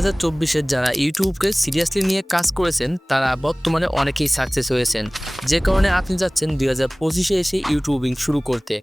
হাজার চব্বিশের যারা ইউটিউবকে সিরিয়াসলি নিয়ে কাজ করেছেন, তারা বর্তমানে অনেকেই সাকসেস হয়েছেন। যে কারণে আপনি যাচ্ছেন দুই হাজার পঁচিশে এসে ইউটিউবিং শুরু করতে।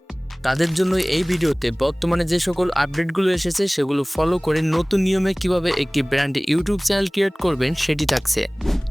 তাদের জন্য এই ভিডিওতে বর্তমানে যে সকল আপডেটগুলো এসেছে, সেগুলো ফলো করে নতুন নিয়মে কীভাবে একটি ব্র্যান্ড ইউটিউব চ্যানেল ক্রিয়েট করবেন, সেটি থাকছে।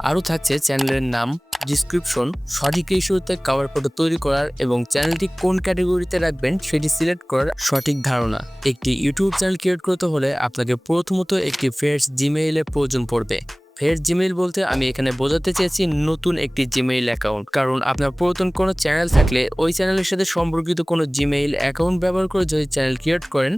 আরও থাকছে চ্যানেলের নাম ডিসক্রিপশন সঠিক ইস্যুতে কাভার ফটো তৈরি করার এবং চ্যানেলটি কোন ক্যাটাগরিতে রাখবেন সেটি সিলেক্ট করার সঠিক ধারণা। একটি ইউটিউব চ্যানেল ক্রিয়েট করতে হলে আপনাকে প্রথমত একটি ফ্রেশ জিমেইলের প্রয়োজন পড়বে। ফের জিমেইল বলতে আমি এখানে বোঝাতে চেয়েছি নতুন একটি জিমেইল অ্যাকাউন্ট কারণ আপনার পুরাতন কোনো চ্যানেল থাকলে ওই চ্যানেলের সাথে সম্পর্কিত কোনো জিমেইল অ্যাকাউন্ট ব্যবহার করে যদি চ্যানেল ক্রিয়েট করেন,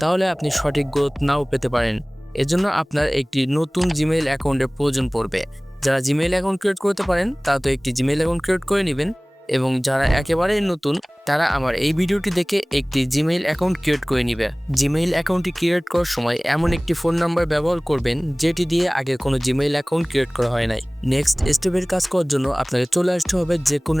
তাহলে আপনি সঠিক গ্রোথ নাও পেতে পারেন। এজন্য আপনার একটি নতুন জিমেইল অ্যাকাউন্টের প্রয়োজন পড়বে। যারা জিমেইল অ্যাকাউন্ট ক্রিয়েট করতে পারেন, তারা তো একটি জিমেইল অ্যাকাউন্ট ক্রিয়েট করে নেবেন। এবং যারা একেবারেই নতুন, তারা আমার এই ভিডিওটি দেখে একটি জিমেইল অ্যাকাউন্ট ক্রিয়েট করে নেবে। জিমেইল অ্যাকাউন্টটি ক্রিয়েট করার সময় এমন একটি ফোন নাম্বার ব্যবহার করবেন, যেটি দিয়ে আগে কোনো জিমেইল অ্যাকাউন্ট ক্রিয়েট করা হয় নাই। নেক্সট স্টেপের কাজ করার জন্য আপনাকে চলে আসতে হবে যে কোনো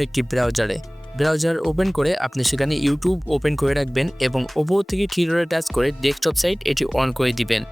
একটি ব্রাউজারে ব্রাউজার ওপেন করে আপনি সেখানে ইউটিউব ওপেন করে রাখবেন এবং ওপর থেকে থ্রিডরে টাচ করে ডেস্কটপ সাইট এটি অন করে দিবেন।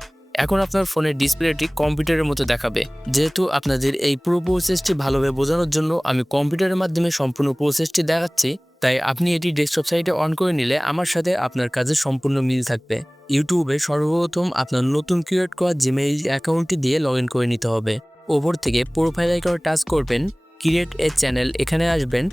এখন আপনার ফোনের ডিসপ্লেটি কম্পিউটারের মতো দেখাবে। যেহেতু আপনাদের এই পুরো প্রসেসটি ভালোভাবে বোঝানোর জন্য আমি কম্পিউটারের মাধ্যমে সম্পূর্ণ প্রসেসটি দেখাচ্ছি, তাই আপনি এটি ডেস্কটপ সাইটে অন করে নিলে আমার সাথে আপনার কাজে সম্পূর্ণ মিল থাকবে। ইউটিউবে সর্বপ্রথম আপনার নতুন ক্রিয়েট করা জিমেইল অ্যাকাউন্টটি দিয়ে লগ ইন করে নিতে হবে। ওপর থেকে প্রোফাইল আইকনে টাচ করবেন ক্রিয়েট এ চ্যানেল এখানে আসবেন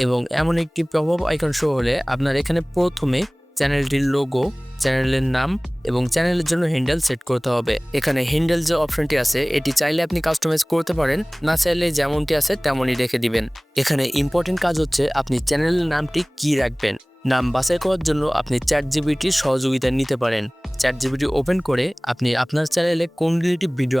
এবং এমন একটি প্রভাব আইকন শো হলে আপনার এখানে প্রথমে চ্যানেলটির লোগো চ্যানেলের নাম এবং চ্যানেলের জন্য হ্যান্ডেল সেট করতে হবে। এখানে হ্যান্ডেল যে অপশনটি আছে, এটি চাইলে আপনি কাস্টমাইজ করতে পারেন, না চাইলে যেমনটি আছে তেমনই রেখে দিবেন। এখানে ইম্পর্টেন্ট কাজ হচ্ছে, আপনি চ্যানেলের নামটি কি রাখবেন? নাম বাছাই করার জন্য আপনি চ্যাট জিবিটির সহযোগিতা নিতে পারেন। চ্যাট জিবিটি ওপেন করে আপনি আপনার চ্যানেলে কোন রিলেটিভ ভিডিও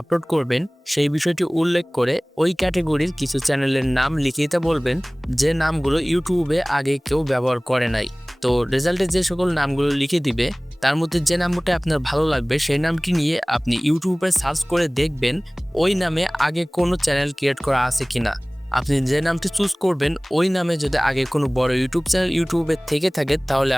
আপলোড করবেন, সেই বিষয়টি উল্লেখ করে ওই ক্যাটাগরির কিছু চ্যানেলের নাম লিখে দিতে বলবেন, যে নামগুলো ইউটিউবে আগে কেউ ব্যবহার করে নাই। তো রেজাল্টে যে সকল নামগুলো লিখে দিবে, তার মধ্যে যে নামটা আপনার ভালো লাগবে, সেই নামটি নিয়ে আপনি ইউটিউবে সার্চ করে দেখবেন, ওই নামে আগে কোনো চ্যানেল ক্রিয়েট করা আছে কিনা। আপনি যে নামটি চুজ করবেন, ওই নামে যদি আগে কোনো বড় ইউটিউব চ্যানেল ইউটিউবে থেকে থাকে, তাহলে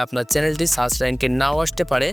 আপনার চ্যানেলটি সার্চ র্যাঙ্কে নাও আসতে পারে।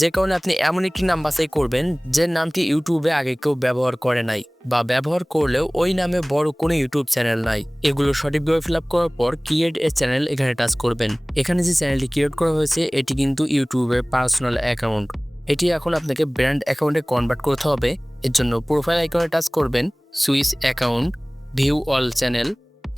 যে কারণে আপনি এমন একটি নাম বাছাই করবেন, যে নামটি ইউটিউবে আগে কেউ ব্যবহার করে নাই বা ব্যবহার করলেও ওই নামে বড় কোনো ইউটিউব চ্যানেল নাই। এগুলো সঠিকভাবে ফিল আপ করার পর ক্রিয়েট এ চ্যানেল এখানে টাচ করবেন। এখানে যে চ্যানেলটি ক্রিয়েট করা হয়েছে, এটি কিন্তু ইউটিউবের পার্সোনাল অ্যাকাউন্ট এটি এখন আপনাকে ব্র্যান্ড অ্যাকাউন্টে কনভার্ট করতে হবে। এর জন্য প্রোফাইল আইকনে টাচ করবেন switch account view all channel.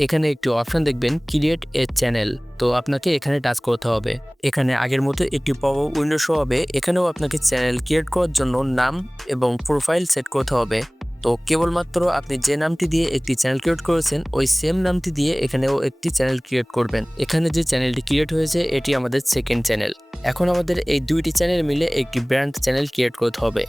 এখানে একটি অপশন দেখবেন ক্রিয়েট এ চ্যানেল তো আপনাকে এখানে টাচ করতে হবে। এখানে আগের মতো একটি পপ উইন্ডো শো হবে। এখানেও আপনাকে চ্যানেল ক্রিয়েট করার জন্য নাম এবং প্রোফাইল সেট করতে হবে। তো কেবলমাত্র আপনি যে নামটি দিয়ে একটি চ্যানেল ক্রিয়েট করেছেন, ওই সেম নামটি দিয়ে এখানেও একটি চ্যানেল ক্রিয়েট করবেন। এখানে যে চ্যানেলটি ক্রিয়েট হয়েছে, এটি আমাদের সেকেন্ড চ্যানেল এখন আমাদের এই দুইটি চ্যানেল মিলে একটি ব্র্যান্ড চ্যানেল ক্রিয়েট করতে হবে।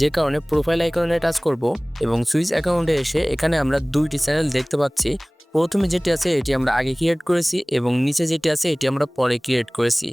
যে কারণে প্রোফাইল আইকনে টাচ করব এবং সুইচ অ্যাকাউন্টে এসে এখানে আমরা দুইটি চ্যানেল দেখতে পাচ্ছি। প্রথমে যেটি আছে, এটি আমরা আগে ক্রিয়েট করেছি এবং নিচে যেটি আছে, এটি আমরা পরে ক্রিয়েট করেছি।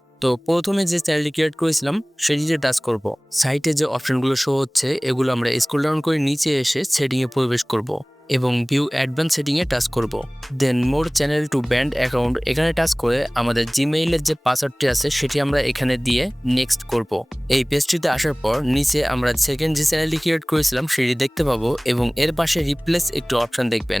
তো প্রথমে যে চ্যানেলটি ক্রিয়েট করেছিলাম সেটিতে টাচ করব। সাইটে যে অপশনগুলো শো হচ্ছে, এগুলো আমরা স্ক্রল ডাউন করে নিচে এসে সেটিংয়ে প্রবেশ করব এবং ভিউ অ্যাডভান্স সেটিংয়ে টাচ করব। Then more channel to brand account এখানে টাচ করে আমাদের জিমেইলের যে পাসওয়ার্ডটি আছে, সেটি আমরা এখানে দিয়ে নেক্সট করব। এই পেজটিতে আসার পর নিচে আমরা সেকেন্ড যে চ্যানেলটি ক্রিয়েট করেছিলাম, সেটি দেখতে পাবো এবং এর পাশে রিপ্লেস একটু অপশন দেখবেন।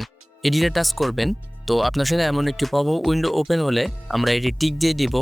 এটিতে টাচ করবেন। তো আপনার সাথে এমন একটি পপ উইন্ডো ওপেন হলে আমরা এটি টিক দিয়ে দিব।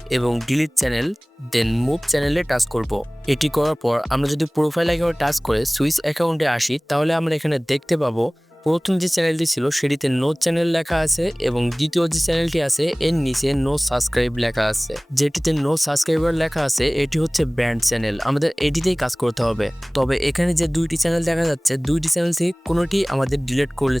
এবং ডিলিট চ্যানেল দেন মুভ চ্যানেলে টাচ করব। এটি করার পর আমরা যদি প্রোফাইল আইকনে টাচ করে সুইচ অ্যাকাউন্টে আসি, তাহলে আমরা এখানে দেখতে পাবো প্রথম যে চ্যানেলটি ছিল, সেটিতে নো চ্যানেল লেখা আছে এবং দ্বিতীয় যে চ্যানেলটি আছে, এর নিচে নো সাবস্ক্রাইব লেখা আছে। যেটিতে নো সাবস্ক্রাইবার লেখা আছে, এটি হচ্ছে ব্যান্ড চ্যানেল আমাদের এটিতেই কাজ করতে হবে। তবে এখানে যে দুইটি চ্যানেল দেখা যাচ্ছে, দুইটি চ্যানেল থেকে কোনোটি আমাদের ডিলিট করলে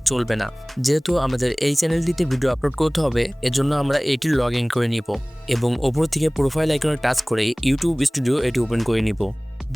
চলবে না। যেহেতু আমাদের এই চ্যানেলটিতে ভিডিও আপলোড করতে হবে, এজন্য আমরা এটি লগ ইন করে নিব এবং ওপর থেকে প্রোফাইল আইকনে টাচ করে ইউটিউব স্টুডিও এটি ওপেন করে নিব।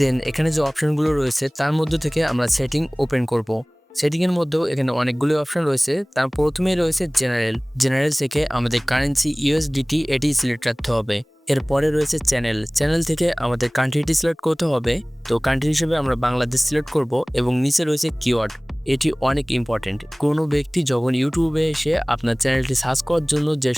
দেন এখানে যে অপশনগুলো রয়েছে, তার মধ্যে থেকে আমরা সেটিং ওপেন করব। সেটিংয়ের মধ্যেও এখানে অনেকগুলি অপশন রয়েছে। তার প্রথমেই রয়েছে জেনারেল জেনারেল থেকে আমাদের কারেন্সি ইউএসডিটি এটি সিলেক্ট রাখতে হবে। এরপরে রয়েছে চ্যানেল চ্যানেল থেকে আমাদের কান্ট্রিটি সিলেক্ট করতে হবে। তো কান্ট্রি হিসেবে আমরা বাংলাদেশ সিলেক্ট করব এবং নিচে রয়েছে কিওয়ার্ড এটি অনেক ইম্পর্টেন্ট কোনো ব্যক্তি যখন ইউটিউবে এসে আপনার চ্যানেলটি সার্চ করার জন্য যে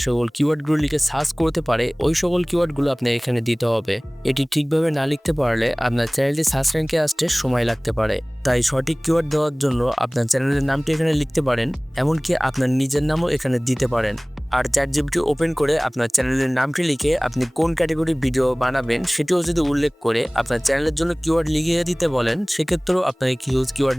সকল কিওয়ার্ডগুলো লিখে সার্চ করতে পারে, ওই সকল কিওয়ার্ডগুলো আপনার এখানে দিতে হবে। এটি ঠিকভাবে না লিখতে পারলে আপনার চ্যানেলটি সার্চ র্যাঙ্কে আসতে সময় লাগতে পারে। তাই সঠিক কিওয়ার্ড দেওয়ার জন্য আপনার চ্যানেলের নামটি এখানে লিখতে পারেন, এমনকি আপনার নিজের নামও এখানে দিতে পারেন। আর চ্যাট জিপিটি ওপেন করে আপনার চ্যানেলের নামটি লিখে আপনি কোন ক্যাটাগরি ভিডিও বানাবেন সেটিও যদি উল্লেখ করে আপনার চ্যানেলের জন্য কিওয়ার্ড লিখিয়ে দিতে বলেন, সেক্ষেত্রেও আপনাকে হিউজ কিওয়ার্ড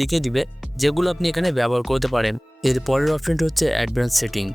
লিখে দিবে। যেগুলো আপনি এখানে ব্যবহার করতে পারেন। এর পরের অপশনটি হচ্ছে অ্যাডভান্স সেটিং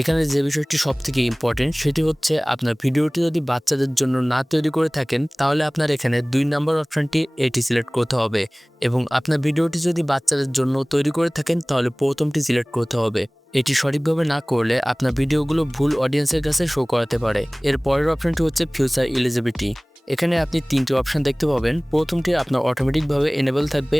এখানে যে বিষয়টি সব থেকে ইম্পর্টেন্ট সেটি হচ্ছে আপনার ভিডিওটি যদি বাচ্চাদের জন্য না তৈরি করে থাকেন, তাহলে আপনার এখানে দুই নম্বর অপশনটি এটি সিলেক্ট করতে হবে। এবং আপনার ভিডিওটি যদি বাচ্চাদের জন্য তৈরি করে থাকেন, তাহলে প্রথমটি সিলেক্ট করতে হবে। এটি সঠিকভাবে না করলে আপনার ভিডিওগুলো ভুল অডিয়েন্সের কাছে শো করাতে পারে। এর পরের অপশনটি হচ্ছে ফিউচার এলিজিবিলিটি এখানে আপনি তিনটি অপশান দেখতে পাবেন। প্রথমটি আপনার অটোমেটিকভাবে এনেবল থাকবে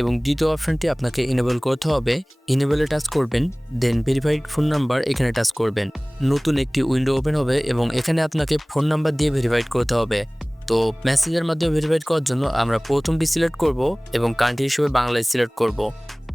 এবং দ্বিতীয় অপশনটি আপনাকে এনেবল করতে হবে। ইনেবলে টাচ করবেন দেন ভেরিফাইড ফোন নাম্বার এখানে টাচ করবেন। নতুন একটি উইন্ডো ওপেন হবে এবং এখানে আপনাকে ফোন নাম্বার দিয়ে ভেরিফাইড করতে হবে। তো মেসেজের মাধ্যমে ভেরিফাইড করার জন্য আমরা প্রথমটি সিলেক্ট করব এবং কান্ট্রি হিসেবে বাংলায় সিলেক্ট করব।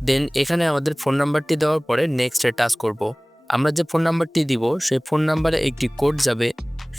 দেন এখানে আমাদের ফোন নাম্বারটি দেওয়ার পরে নেক্সটে টাচ করব। আমরা যে ফোন নাম্বারটি দিব, সেই ফোন নাম্বারে একটি কোড যাবে।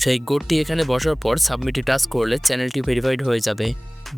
সেই কোডটি এখানে বসার পর সাবমিটে টাচ করলে চ্যানেলটি ভেরিফাইড হয়ে যাবে।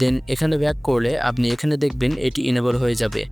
দেন এখানে ব্যাক করলে আপনি এখানে দেখবেন এটি ইনেবল হয়ে যাবে।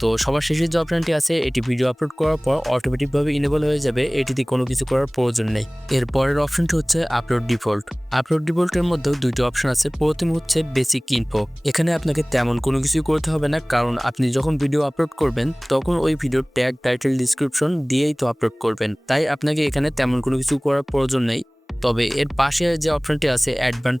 তো সবার শেষে যে অপশানটি আছে, এটি ভিডিও আপলোড করার পর অটোমেটিকভাবে ইনেবল হয়ে যাবে। এটিতে কোনো কিছু করার প্রয়োজন নেই। এর পরের অপশনটি হচ্ছে আপলোড ডিফল্ট আপলোড ডিফল্টের মধ্যেও দুইটি অপশন আছে। প্রথম হচ্ছে বেসিক ইনফো এখানে আপনাকে তেমন কোনো কিছুই করতে হবে না, কারণ আপনি যখন ভিডিও আপলোড করবেন, তখন ওই ভিডিওর ট্যাগ টাইটেল ডিসক্রিপশন দিয়েই তো আপলোড করবেন। তাই আপনাকে এখানে তেমন কোনো কিছু করার প্রয়োজন নেই। তবে এর পাশে যে অপশনটি আছে অ্যাডভান্স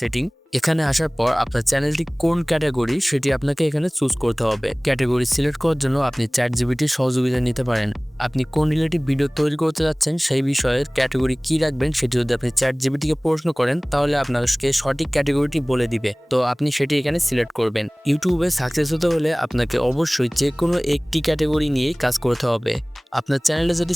সেটিং এখানে আসার পর আপনার চ্যানেলটি কোন ক্যাটাগরি সেটি আপনাকে এখানে চুজ করতে হবে। ক্যাটাগরি সিলেক্ট করার জন্য আপনি চ্যাট জিবিটির সহযোগিতা নিতে পারেন। আপনি কোন রিলেটিভ ভিডিও তৈরি করতে যাচ্ছেন সেই বিষয়ে ক্যাটাগরি কি রাখবেন সেটি যদি আপনি চ্যাট জিবিটিকে প্রশ্ন করেন, তাহলে আপনাকে সঠিক ক্যাটাগরিটি বলে দিবে। তো আপনি সেটি এখানে সিলেক্ট করবেন। ইউটিউবে সাকসেস হতে হলে আপনাকে অবশ্যই যে কোনো একটি ক্যাটাগরি নিয়েই কাজ করতে হবে। আপনার চ্যানেলে যদি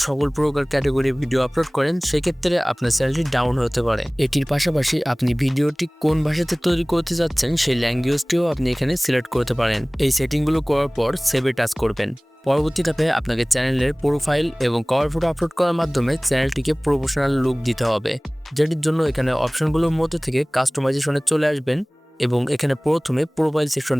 সকল প্রকার ক্যাটাগরি ভিডিও আপলোড করেন, সেক্ষেত্রে আপনার চ্যানেলটি ডাউন হতে পারে। এটির পাশাপাশি আপনি ভিডিওটি কোন ভাষাতে তৈরি করতে যাচ্ছেন, সেই ল্যাঙ্গুয়েজটিও আপনি এখানে সিলেক্ট করতে পারেন। এই সেটিংগুলো করার পর সেভে টাচ করবেন। পরবর্তী ধাপে আপনাকে চ্যানেলের প্রোফাইল এবং কভার ফটো আপলোড করার মাধ্যমে চ্যানেলটিকে প্রফেশনাল লুক দিতে হবে। যেটির জন্য এখানে অপশনগুলোর মধ্যে থেকে কাস্টমাইজেশনে চলে আসবেন এবং এখানে প্রথমে প্রোফাইল সেকশন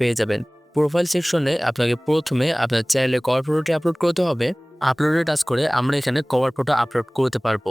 পেয়ে যাবেন। প্রোফাইল সেকশনে আপনাকে প্রথমে আপনার চ্যানেলে কভার ফটোটি আপলোড করতে হবে। আপলোডে টাচ করে আমরা এখানে কভার ফটো আপলোড করতে পারব।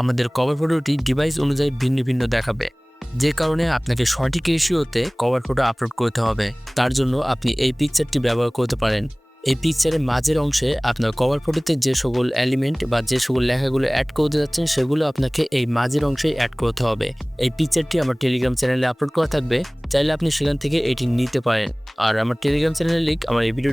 আমাদের কভার ফটোটি ডিভাইস অনুযায়ী ভিন্ন ভিন্ন দেখাবে। যে কারণে আপনাকে সঠিক রেশিওতে কভার ফটো আপলোড করতে হবে। তার জন্য আপনি এই পিকচারটি ব্যবহার করতে পারেন। এই পিকচারের মাঝের অংশে আপনার কভার ফটোতে যে সকল এলিমেন্ট বা যে সকল লেখাগুলো অ্যাড করতে যাচ্ছেন, সেগুলো আপনাকে এই মাঝের অংশে অ্যাড করতে হবে। এই পিকচারটি আমার টেলিগ্রাম চ্যানেলে আপলোড করা থাকবে। চাইলে আপনি সেখান থেকে এটি নিতে পারেন। আর আমার টেলিগ্রাম চ্যানেলের লিঙ্ক আমার এই ভিডিও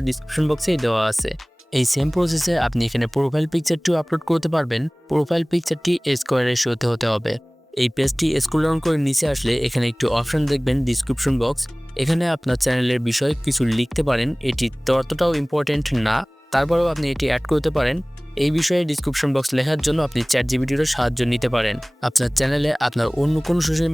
ডিসক্রিপশন বক্সেই দেওয়া আছে। এই সেম প্রসেসে আপনি এখানে প্রোফাইল পিকচারটিও আপলোড করতে পারবেন। প্রোফাইল পিকচারটি স্কোয়ার রেশিওতে হতে হবে। এই পেজটি স্কুল ডাউন করে নিচে আসলে এখানে একটি অপশন দেখবেন ডিসক্রিপশন বক্স এখানে আপনার চ্যানেলের বিষয়ে কিছু লিখতে পারেন। এটি ততটাও ইম্পর্টেন্ট না। তারপরেও আপনি এটি অ্যাড করতে পারেন। এই বিষয়ে ডিসক্রিপশন বক্স লেখার জন্য আপনি চ্যাট জিবিটিরও সাহায্য নিতে পারেন। আপনার চ্যানেলে আপনার অন্য কোনো সোশ্যাল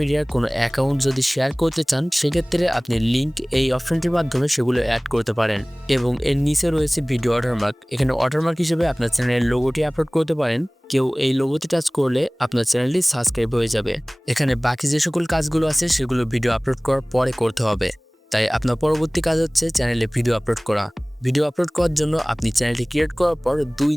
মিডিয়ার কোনো অ্যাকাউন্ট যদি শেয়ার করতে চান, সেক্ষেত্রে আপনি লিঙ্ক এই অপশনটির মাধ্যমে সেগুলো অ্যাড করতে পারেন। এবং এর নিচে রয়েছে ভিডিও ওয়াটারমার্ক এখানে ওয়াটারমার্ক হিসেবে আপনার চ্যানেলের লোগোটি আপলোড করতে পারেন। কেউ এই লোগোতে টাচ করলে আপনার চ্যানেলটি সাবস্ক্রাইব হয়ে যাবে। এখানে বাকি যে সকল কাজগুলো আছে, সেগুলো ভিডিও আপলোড করার পরে করতে হবে। তাই আপনার পরবর্তী কাজ হচ্ছে চ্যানেলে ভিডিও আপলোড করা। ভিডিও আপলোড করার জন্য আপনি চ্যানেলটি ক্রিয়েট করার পর দুই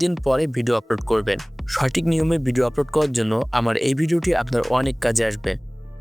দিন পরে ভিডিও আপলোড করবেন। সঠিক নিয়মে ভিডিও আপলোড করার জন্য আমার এই ভিডিওটি আপনার অনেক কাজে আসবে।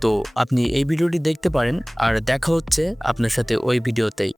তো আপনি এই ভিডিওটি দেখতে পারেন আর দেখা হচ্ছে আপনার সাথে ওই ভিডিওতেই